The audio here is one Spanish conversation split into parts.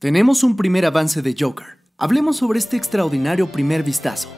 Tenemos un primer avance de Joker. Hablemos sobre este extraordinario primer vistazo.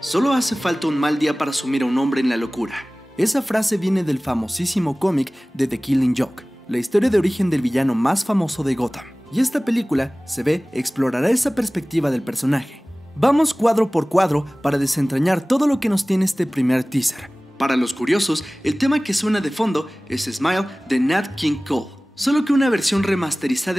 Solo hace falta un mal día para sumir a un hombre en la locura. Esa frase viene del famosísimo cómic de The Killing Joke, la historia de origen del villano más famoso de Gotham. Y esta película, se ve, explorará esa perspectiva del personaje. Vamos cuadro por cuadro para desentrañar todo lo que nos tiene este primer teaser. Para los curiosos, el tema que suena de fondo es Smile de Nat King Cole, solo que una versión remasterizada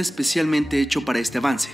especialmente hecho para este avance.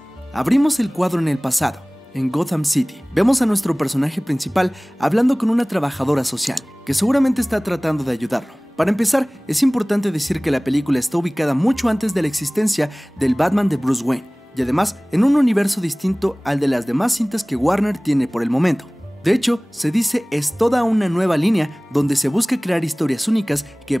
Abrimos el cuadro en el pasado, en Gotham City. Vemos a nuestro personaje principal hablando con una trabajadora social, que seguramente está tratando de ayudarlo. Para empezar, es importante decir que la película está ubicada mucho antes de la existencia del Batman de Bruce Wayne, y además en un universo distinto al de las demás cintas que Warner tiene por el momento. De hecho, se dice es toda una nueva línea donde se busca crear historias únicas que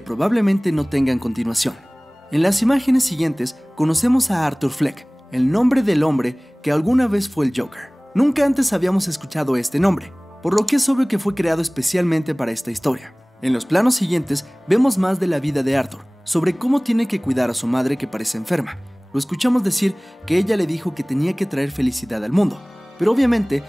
probablemente no tengan continuación. En las imágenes siguientes conocemos a Arthur Fleck, el nombre del hombre que alguna vez fue el Joker. Nunca antes habíamos escuchado este nombre, por lo que es obvio que fue creado especialmente para esta historia. En los planos siguientes vemos más de la vida de Arthur, sobre cómo tiene que cuidar a su madre que parece enferma. Lo escuchamos decir que ella le dijo que tenía que traer felicidad al mundo, pero obviamente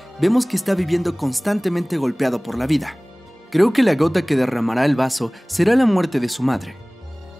vemos que está viviendo constantemente golpeado por la vida. Creo que la gota que derramará el vaso será la muerte de su madre.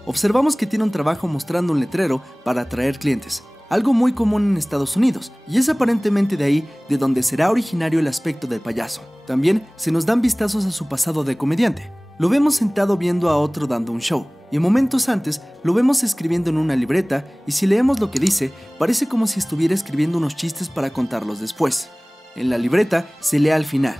Observamos que tiene un trabajo mostrando un letrero para atraer clientes, algo muy común en Estados Unidos, y es aparentemente de ahí de donde será originario el aspecto del payaso. También se nos dan vistazos a su pasado de comediante. Lo vemos sentado viendo a otro dando un show, y momentos antes lo vemos escribiendo en una libreta y si leemos lo que dice, parece como si estuviera escribiendo unos chistes para contarlos después. En la libreta se lee al final.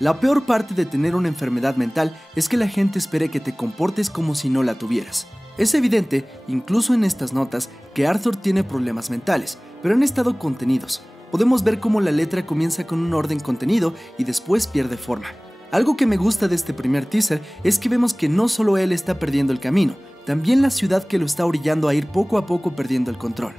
La peor parte de tener una enfermedad mental es que la gente espere que te comportes como si no la tuvieras. Es evidente, incluso en estas notas, que Arthur tiene problemas mentales, pero han estado contenidos. Podemos ver cómo la letra comienza con un orden contenido y después pierde forma. Algo que me gusta de este primer teaser es que vemos que no solo él está perdiendo el camino, también la ciudad que lo está orillando a ir poco a poco perdiendo el control.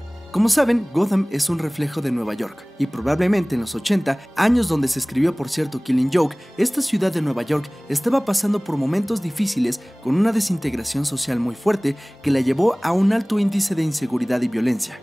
Como saben, Gotham es un reflejo de Nueva York, y probablemente en los 80, años donde se escribió por cierto Killing Joke, esta ciudad de Nueva York estaba pasando por momentos difíciles con una desintegración social muy fuerte que la llevó a un alto índice de inseguridad y violencia.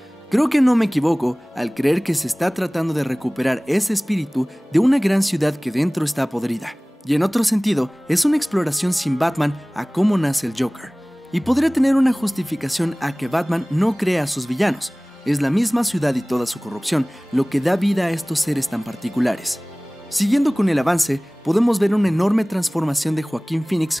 Creo que no me equivoco al creer que se está tratando de recuperar ese espíritu de una gran ciudad que dentro está podrida. Y en otro sentido, es una exploración sin Batman a cómo nace el Joker. Y podría tener una justificación a que Batman no crea a sus villanos. Es la misma ciudad y toda su corrupción lo que da vida a estos seres tan particulares. Siguiendo con el avance, podemos ver una enorme transformación de Joaquín Phoenix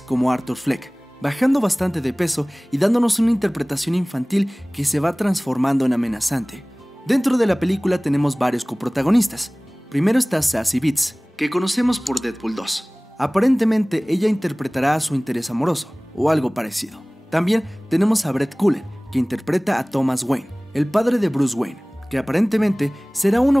como Arthur Fleck bajando bastante de peso y dándonos una interpretación infantil que se va transformando en amenazante. Dentro de la película tenemos varios coprotagonistas. Primero está Sassy Beats, que conocemos por Deadpool 2. Aparentemente ella interpretará a su interés amoroso, o algo parecido. También tenemos a Brett Cullen, que interpreta a Thomas Wayne, el padre de Bruce Wayne, que aparentemente será una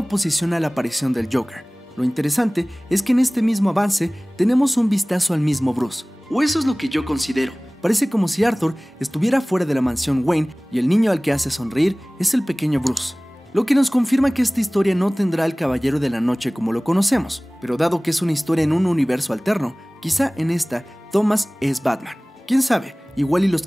oposición a la aparición del Joker. Lo interesante es que en este mismo avance tenemos un vistazo al mismo Bruce, o eso es lo que yo considero. Parece como si Arthur estuviera fuera de la mansión Wayne y el niño al que hace sonreír es el pequeño Bruce. Lo que nos confirma que esta historia no tendrá al Caballero de la Noche como lo conocemos, pero dado que es una historia en un universo alterno, quizá en esta Thomas es Batman. Quién sabe, igual y los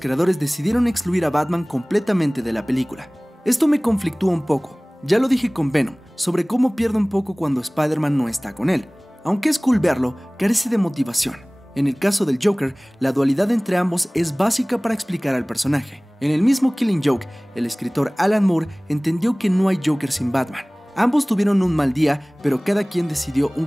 creadores decidieron excluir a Batman completamente de la película. Esto me conflictúa un poco. Ya lo dije con Venom, sobre cómo pierde un poco cuando Spider-Man no está con él. Aunque es cool verlo, carece de motivación. En el caso del Joker, la dualidad entre ambos es básica para explicar al personaje. En el mismo Killing Joke, el escritor Alan Moore entendió que no hay Joker sin Batman. Ambos tuvieron un mal día, pero cada quien decidió un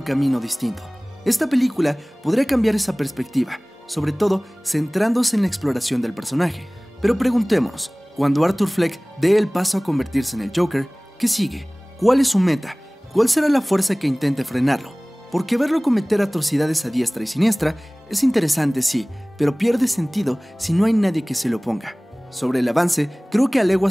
camino distinto. Esta película podría cambiar esa perspectiva, sobre todo centrándose en la exploración del personaje. Pero preguntémonos, cuando Arthur Fleck dé el paso a convertirse en el Joker, ¿qué sigue? ¿Cuál es su meta? ¿Cuál será la fuerza que intente frenarlo? porque verlo cometer atrocidades a diestra y siniestra es interesante, sí, pero pierde sentido si no hay nadie que se lo ponga. Sobre el avance, creo que a legua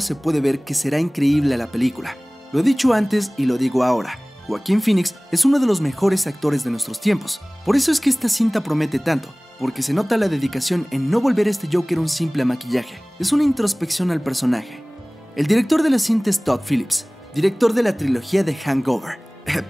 se puede ver que será increíble la película. Lo he dicho antes y lo digo ahora. Joaquín Phoenix es uno de los mejores actores de nuestros tiempos. Por eso es que esta cinta promete tanto, porque se nota la dedicación en no volver a este Joker un simple maquillaje. Es una introspección al personaje. El director de la cinta es Todd Phillips, director de la trilogía de Hangover.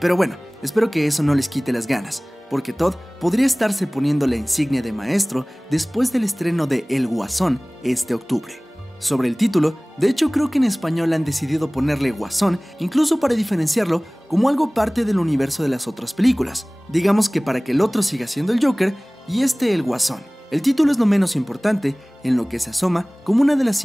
Pero bueno, Espero que eso no les quite las ganas, porque Todd podría estarse poniendo la insignia de maestro después del estreno de El Guasón este octubre. Sobre el título, de hecho creo que en español han decidido ponerle Guasón, incluso para diferenciarlo como algo parte del universo de las otras películas. Digamos que para que el otro siga siendo el Joker y este el Guasón. El título es lo menos importante, en lo que se asoma como una de las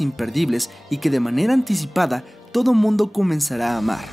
imperdibles y que de manera anticipada todo mundo comenzará a amar.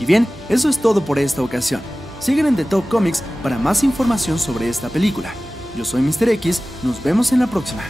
Y bien, eso es todo por esta ocasión. Siguen en The Top Comics para más información sobre esta película. Yo soy Mr. X, nos vemos en la próxima.